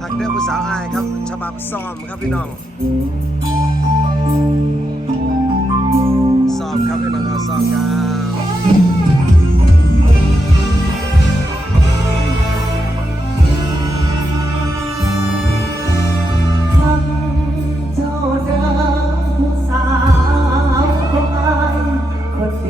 หักเด้อผู้สาวอายครับ ฉบับซ้อมครับพี่น้องซ้อมครับพี่น้องครับซ้อมครับ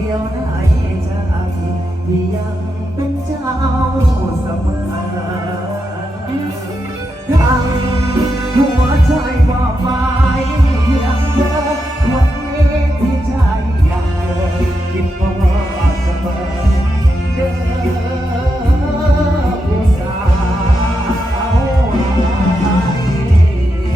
เดียวได้ใจที่ยัง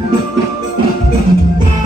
Música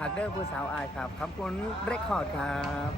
หักเดอร์ผู้สาวอายครับขอบคุณเรคคอร์ดครับ